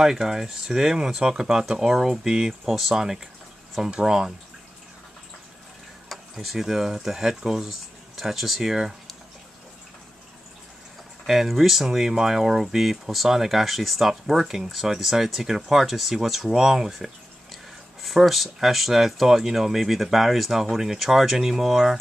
Hi guys, today I'm going to talk about the Oral-B Pulsonic from Braun. You see the, the head goes, attaches here. And recently my Oral-B Pulsonic actually stopped working, so I decided to take it apart to see what's wrong with it. First, actually I thought, you know, maybe the battery's not holding a charge anymore.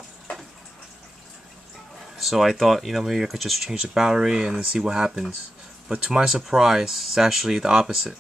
So I thought, you know, maybe I could just change the battery and see what happens but to my surprise it's actually the opposite.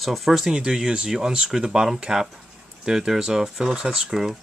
So first thing you do is you unscrew the bottom cap. There, there's a Phillips head screw.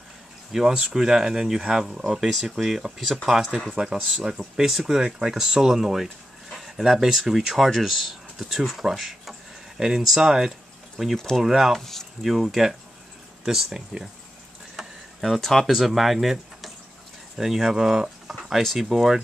You unscrew that and then you have a, basically a piece of plastic with like a like a, basically like, like a solenoid. And that basically recharges the toothbrush. And inside when you pull it out you'll get this thing here. Now the top is a magnet. And then you have a IC board.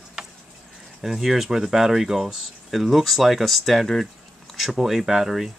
And here's where the battery goes it looks like a standard AAA battery.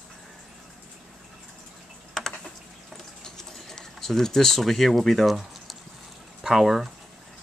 So this, this over here will be the power.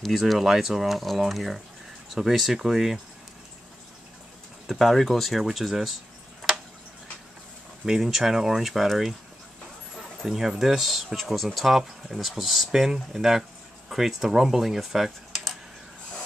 These are your lights around along here. So basically, the battery goes here, which is this. Made in China orange battery. Then you have this, which goes on top, and it's supposed to spin, and that creates the rumbling effect,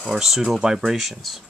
or pseudo vibrations.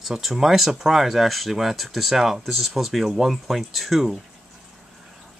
So to my surprise actually when I took this out, this is supposed to be a 1.2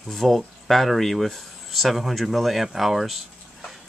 volt battery with 700 milliamp hours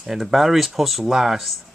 and the battery is supposed to last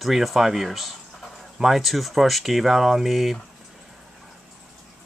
3 to 5 years. My toothbrush gave out on me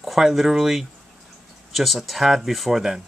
quite literally just a tad before then.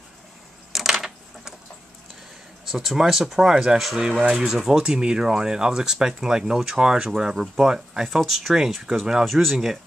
So to my surprise actually when I use a voltmeter on it I was expecting like no charge or whatever but I felt strange because when I was using it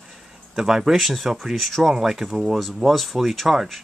the vibrations felt pretty strong like if it was was fully charged.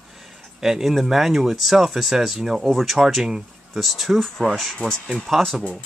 And in the manual itself it says you know overcharging this toothbrush was impossible.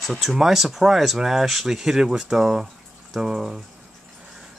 So to my surprise when I actually hit it with the the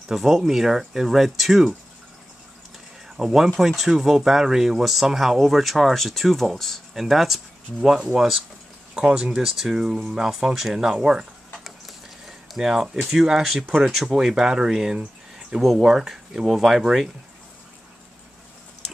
the voltmeter it read 2 a 1.2 volt battery was somehow overcharged to 2 volts and that's what was causing this to malfunction and not work. Now if you actually put a AAA battery in it will work. It will vibrate.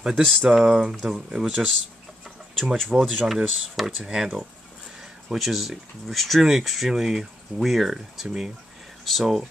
But this the, the it was just too much voltage on this for it to handle which is extremely extremely weird to me. So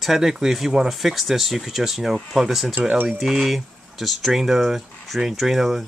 technically if you want to fix this you could just you know plug this into an LED just drain the drain drain the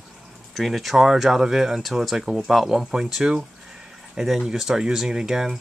drain the charge out of it until it's like about 1.2 and then you can start using it again.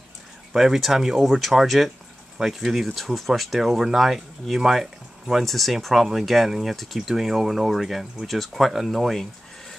But every time you overcharge it like if you leave the toothbrush there overnight you might run into the same problem again and you have to keep doing it over and over again which is quite annoying.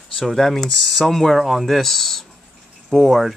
So that means somewhere on this board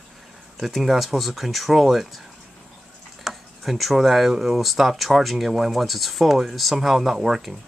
the thing that's supposed to control it control that it, will stop charging it when once it's full is somehow not working.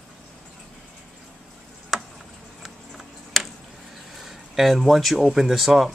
And once you open this up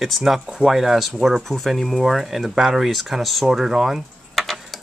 it's not quite as waterproof anymore and the battery is kind of soldered on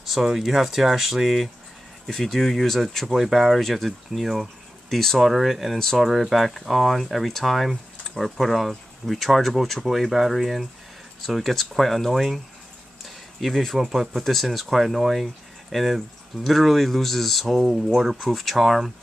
so you have to actually if you do use a AAA battery you have to you know desolder it and then solder it back on every time or put a rechargeable AAA battery in. So it gets quite annoying. Even if you want to put, this in it's quite annoying. And it literally loses its whole waterproof charm.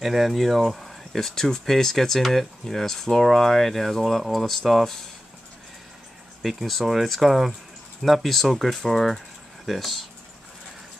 And then you know if toothpaste gets in it you know it has fluoride it has all that all the stuff. Baking soda it's gonna not be so good for this.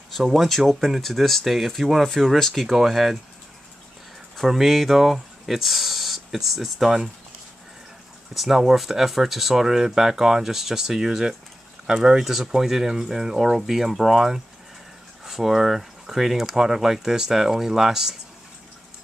So once you open it to this state, if you want to feel risky, go ahead. For me though, it's it's it's done. It's not worth the effort to solder it back on just just to use it. I'm very disappointed in, in Oral-B and Braun for creating a product like this that only lasts,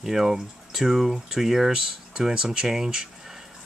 you know, two two years, two and some change.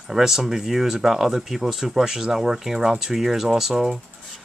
I read some reviews about other people's toothbrushes not working around two years also.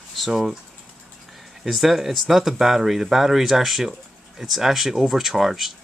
So is that it's not the battery. The battery is actually it's actually overcharged.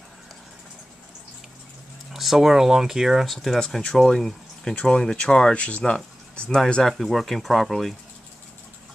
Somewhere along here, something that's controlling controlling the charge is not is not exactly working properly.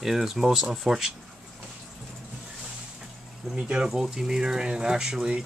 It is most unfortunate. Let me get a voltmeter and actually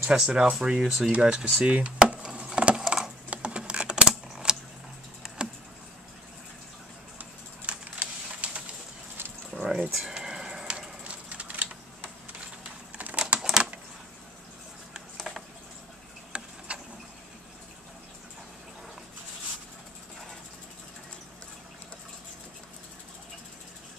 test it out for you so you guys can see. Alright.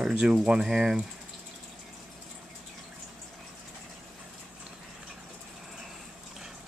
Try to do one hand.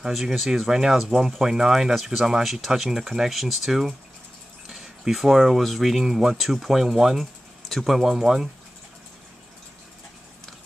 As you can see, is right now it's 1.9. That's because I'm actually touching the connections too. Before it was reading 1 2.1, 2.11.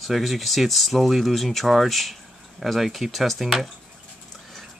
So as you can see, it's slowly losing charge as I keep testing it.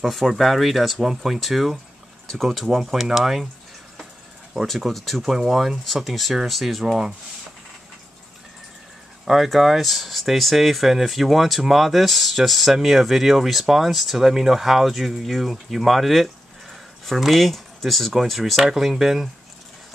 But for battery, that's 1.2 to go to 1.9 or to go to 2.1. Something seriously is wrong. Alright guys, stay safe and if you want to mod this, just send me a video response to let me know how you, you, you modded it. For me, this is going to the recycling bin.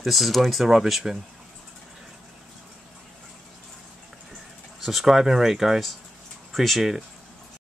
This is going to the rubbish bin. Subscribe and rate guys. Appreciate it.